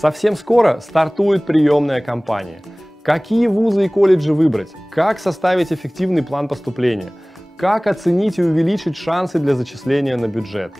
Совсем скоро стартует приемная кампания. Какие вузы и колледжи выбрать? Как составить эффективный план поступления? Как оценить и увеличить шансы для зачисления на бюджет?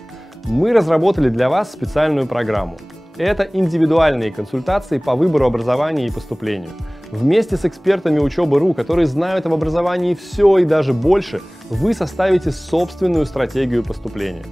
Мы разработали для вас специальную программу. Это индивидуальные консультации по выбору образования и поступлению. Вместе с экспертами учебы.ру, которые знают об образовании все и даже больше, вы составите собственную стратегию поступления.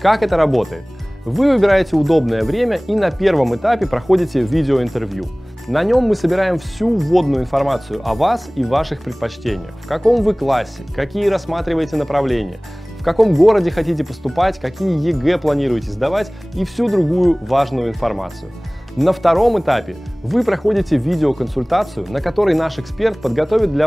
Как это работает? Вы выбираете удобное время и на первом этапе проходите видеоинтервью. На нем мы собираем всю вводную информацию о вас и ваших предпочтениях. В каком вы классе, какие рассматриваете направления, в каком городе хотите поступать, какие ЕГЭ планируете сдавать и всю другую важную информацию. На втором этапе вы проходите видеоконсультацию, на которой наш эксперт подготовит для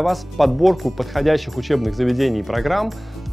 вас подборку подходящих учебных заведений и программ,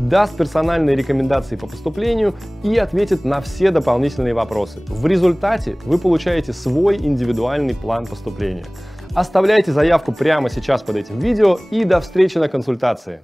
даст персональные рекомендации по поступлению и ответит на все дополнительные вопросы. В результате вы получаете свой индивидуальный план поступления. Оставляйте заявку прямо сейчас под этим видео и до встречи на консультации.